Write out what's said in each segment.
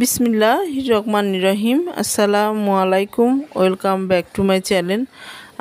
বিসমিল্লাহ রহমান রহিম আসসালামু আলাইকুম, welcome back to my channel.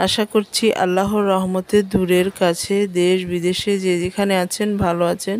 আশা করছি আল্লাহর রহমতে দূরের কাছে, দেশ বিদেশে যে যেখানে আছেন, ভালো আছেন,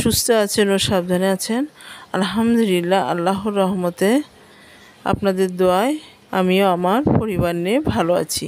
সুস্থ আছেন ও সাবধানে আছেন। আলহামদুলিল্লাহ, আল্লাহর রহমতে আপনাদের দোয়ায় আমিও আমার পরিবার নিয়ে ভালো আছি।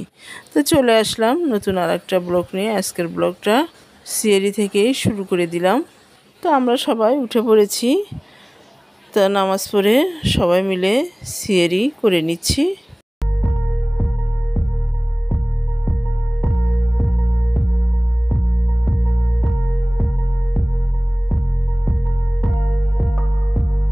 তো চলে আসলাম নতুন আর একটা ব্লগ নিয়ে। আজকের ব্লগটা সিএরি থেকেই শুরু করে দিলাম। তো আমরা সবাই উঠে পড়েছি তো নামাজ পড়ে সবাই মিলে সিয়েরি করে নিচ্ছি।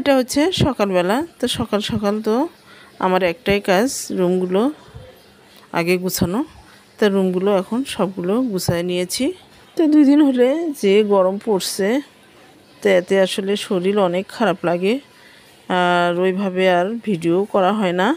এটা হচ্ছে সকালবেলা। তো সকাল সকাল তো আমার একটাই কাজ, রুমগুলো আগে গুছানো। তো রুমগুলো এখন সবগুলো গুছায় নিয়েছি। তো দুই দিন হলে যে গরম পড়ছে, তো এতে আসলে শরীর অনেক খারাপ লাগে। আর ওইভাবে আর ভিডিও করা হয় না।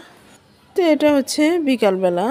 তো এটা হচ্ছে বিকালবেলা।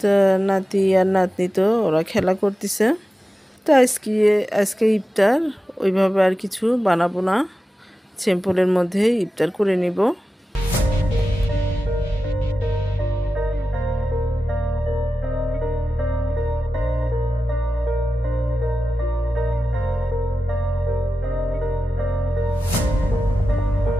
তো নাতি আর নাতনি তো ওরা খেলা করতেছে। তো আজকে আজকে ইফতার ওইভাবে আর কিছু বানাবো না। সিম্পলের মধ্যেই ইফতার করে নিব।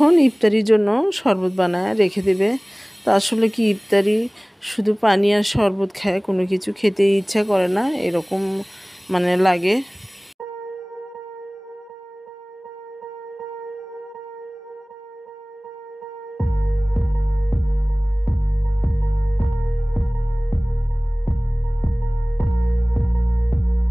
এখন ইফতারির জন্য শরবত বানায় রেখে দেবে? তা আসলে কি ইফতারি? শুধু পানি আর শরবত খায় কোনো কিছু খেতে ইচ্ছা করে না? এরকম মানে লাগে।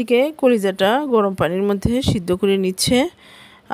এদিকে কলিজাটা গরম পানির মধ্যে সিদ্ধ করে নিচ্ছে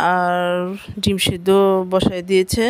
আর ডিম সিদ্ধ বসায় দিয়েছে।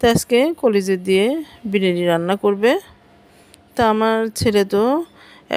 তো আজকে কলিজা দিয়ে বিরিয়ানি রান্না করবে। তা আমার ছেলে তো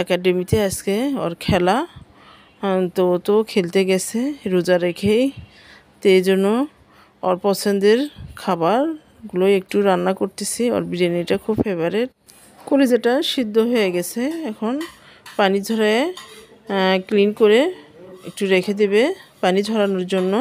একাডেমিতে আজকে ওর খেলা তো তো খেলতে গেছে রোজা রেখেই। তো এই জন্য ওর পছন্দের খাবারগুলো একটু রান্না করতেছি। ওর বিরিয়ানিটা খুব ফেভারেট কলিজাটা সিদ্ধ হয়ে গেছে। এখন পানি ঝরায় ক্লিন করে একটু রেখে দেবে পানি ঝরানোর জন্য।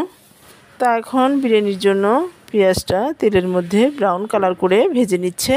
তা এখন বিরিয়ানির জন্য পেঁয়াজটা তেলের মধ্যে ব্রাউন কালার করে ভেজে নিচ্ছে।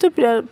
তো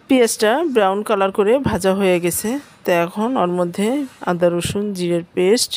পেঁয়াজটা ব্রাউন কালার করে ভাজা হয়ে গেছে। তো এখন ওর মধ্যে আদা, রসুন, জিরের পেস্ট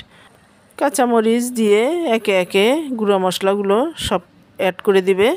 কাঁচামরিচ দিয়ে একে একে গুঁড়ো মশলাগুলো সব অ্যাড করে দিবে।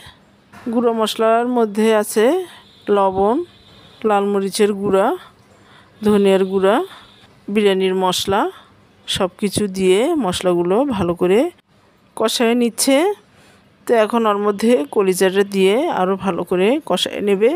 গুঁড়ো মশলার মধ্যে আছে লবণ, লাল মরিচের গুঁড়া, ধনিয়ার গুঁড়া, বিরিয়ানির মশলা সব কিছু দিয়ে মশলাগুলো ভালো করে কষায় নিচ্ছে। তো এখন ওর মধ্যে কলিজাটা দিয়ে আরও ভালো করে কষায় নেবে।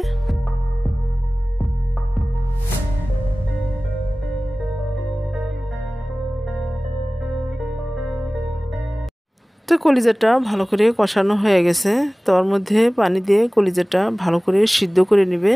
তো কলিজাটা ভালো করে কষানো হয়ে গেছে। তো ওর মধ্যে পানি দিয়ে কলিজাটা ভালো করে সিদ্ধ করে নেবে।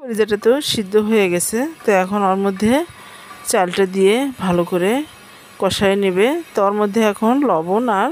কলিজাটা তো সিদ্ধ হয়ে গেছে। তো এখন ওর মধ্যে চালটা দিয়ে ভালো করে কষায় নেবে। তো ওর মধ্যে এখন লবণ আর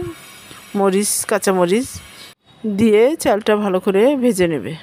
মরিচ, কাঁচামরিচ দিয়ে চালটা ভালো করে ভেজে নেবে।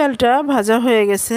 চালটা ভাজা হয়ে গেছে।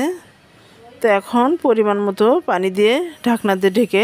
তো এখন পরিমাণ মতো পানি দিয়ে ঢাকনাতে ঢেকে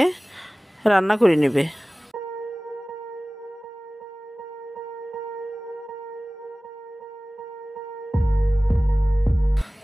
রান্না করে নেবে।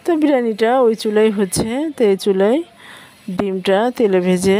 তো বিরিয়ানিটা ওই চুলাই হচ্ছে। তো এই চুলাই ডিমটা তেলে ভেজে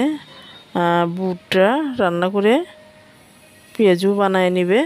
বুটটা রান্না করে পেঁয়াজও বানায় নেবে।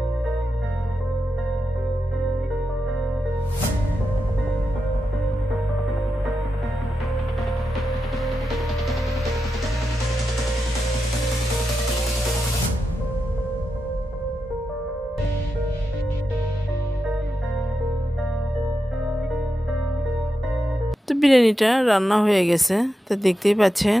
তো বিরিয়ানিটা রান্না হয়ে গেছে, তা দেখতেই পাচ্ছেন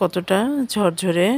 কতটা ঝরঝরে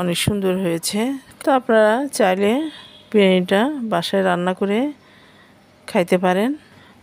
অনেক সুন্দর হয়েছে। তো আপনারা চাইলে বিরিয়ানিটা বাসায় রান্না করে খাইতে পারেন।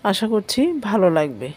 আশা করছি ভালো লাগবে।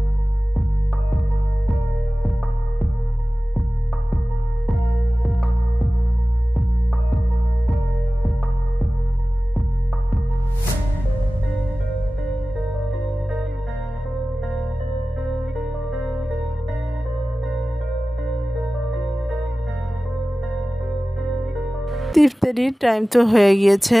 ইফতারির টাইম তো হয়ে গিয়েছে,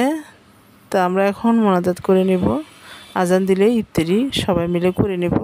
তা আমরা এখন মোনাজাত করে নেব। আজান দিলে ইফতারি সবাই মিলে করে নেব।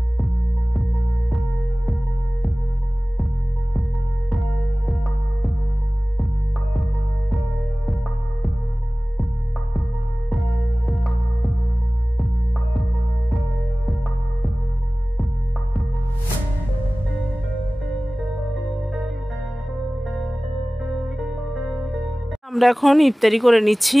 আমরা এখন ইফতারি করে নিচ্ছি।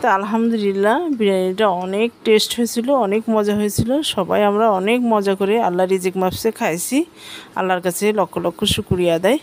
তা আলহামদুলিল্লাহ, বিরিয়ানিটা অনেক টেস্ট হয়েছিল, অনেক মজা হয়েছিল। সবাই আমরা অনেক মজা করে আল্লাহ রিজিক মাপসে খাইছি। আল্লাহর কাছে লক্ষ লক্ষ শুকুরিয়া দেয়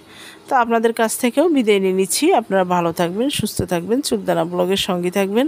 তো আপনাদের কাছ থেকেও বিদায় নিয়ে নিচ্ছি। আপনারা ভালো থাকবেন, সুস্থ থাকবেন, চুলদানা ব্লগের সঙ্গে থাকবেন।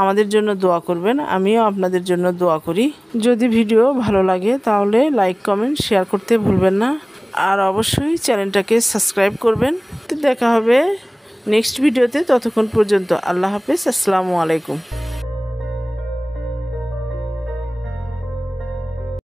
আমাদের জন্য দোয়া করবেন, আমিও আপনাদের জন্য দোয়া করি। যদি ভিডিও ভালো লাগে তাহলে লাইক কমেন্ট শেয়ার করতে ভুলবেন না। আর অবশ্যই চ্যানেলটাকে সাবস্ক্রাইব করবেন। তো দেখা হবে। নেক্সট ভিডিওতে ততক্ষণ পর্যন্ত আল্লাহ হাফেজ আসসালামু আলাইকুম।